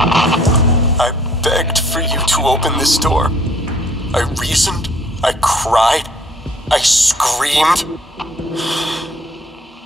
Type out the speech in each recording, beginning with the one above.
I begged for you to open this door. I reasoned, I cried, I screamed.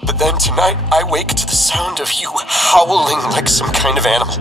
But then tonight, I wake to the sound of you howling like some kind of animal.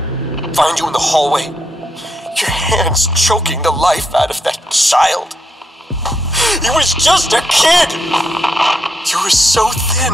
Find you in the hallway, your hands choking the life out of that child. He was just a kid! You were so thin,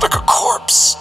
like a corpse.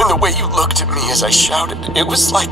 And the way you looked at me as I shouted, it was like.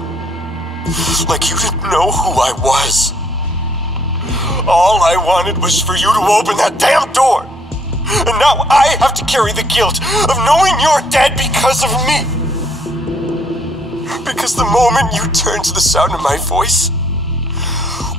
Like you didn't know who I was. All I wanted was for you to open that damn door. And now I have to carry the guilt of knowing you're dead because of me. Because the moment you turned to the sound of my voice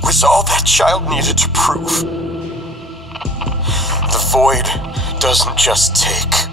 was all that child needed to prove. The void doesn't just take,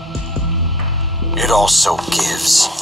it also gives.